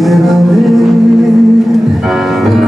quisiera ver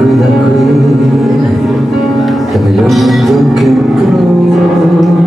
Cuida, cuida que creo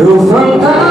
Eu fantasma.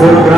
fueron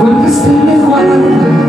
When the stand in